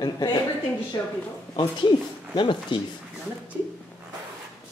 And, Favorite thing to show people, oh, teeth, mammoth teeth. mammoth teeth.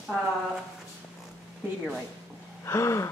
Uh, Meteorite.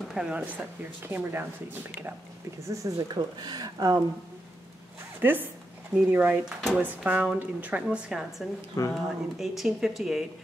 You probably want to set your camera down so you can pick it up, because this is a cool. um, This meteorite was found in Trenton, Wisconsin, uh, in 1858.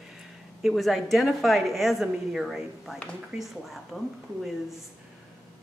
It was identified as a meteorite by Increase Lapham, who is,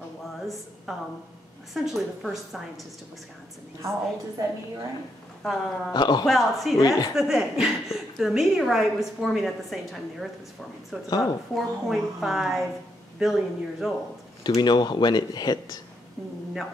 or was, um, essentially the first scientist of Wisconsin. He's- How old is that meteorite? uh, Oh, Well, see, we- that's the thing. The meteorite was forming at the same time the Earth was forming, so it's Oh. about 4.5 billion years old. Do we know when it hit? No,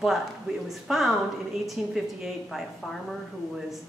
but it was found in 1858 by a farmer who was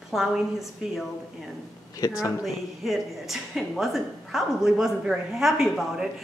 plowing his field and Hit apparently something. hit it and wasn't, probably wasn't very happy about it.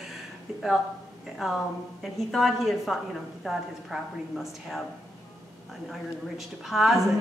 Uh, um, And he thought he had found, you know, he thought his property must have an iron-rich deposit.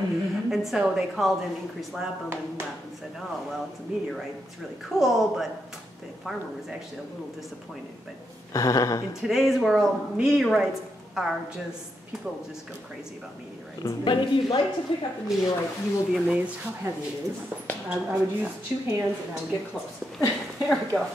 And so they called in Increase Lapham and Lapham said, oh, well, it's a meteorite, it's really cool, but the farmer was actually a little disappointed. But in today's world, meteorites are just, people just go crazy about meteorites. But if you'd like to pick up a meteorite, you will be amazed how heavy it is. Um, I would use two hands and I would get close. There we go.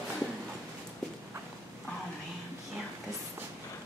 Oh, man, yeah, this,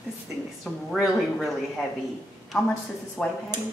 this thing is really, really heavy. How much does this weigh, Patty?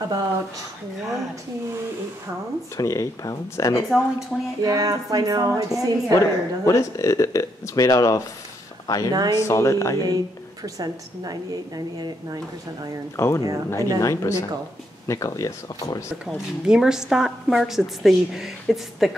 About oh God. 28 pounds. 28 pounds? And It's only twenty-eight Yeah, pounds? I It seems so know, much it seems heavier. what, heavier, doesn't it? is it, it- It's made out of iron, solid iron? 98%, 98, 99% iron. Oh, Yeah, 99%. nickel. Nickel, yes, of course. They're called Widmanstätten marks. It's the, it's the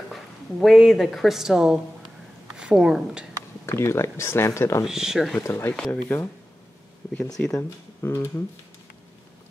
way the crystal formed. Could you like slant it on Sure. with the light? There we go. We can see them. hmm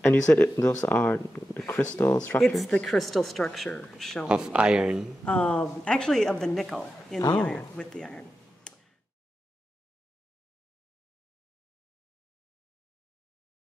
And you said it, those are the crystal structures It's the crystal structure shown. of iron. Um, Actually, of the nickel in the Oh. iron, with the iron.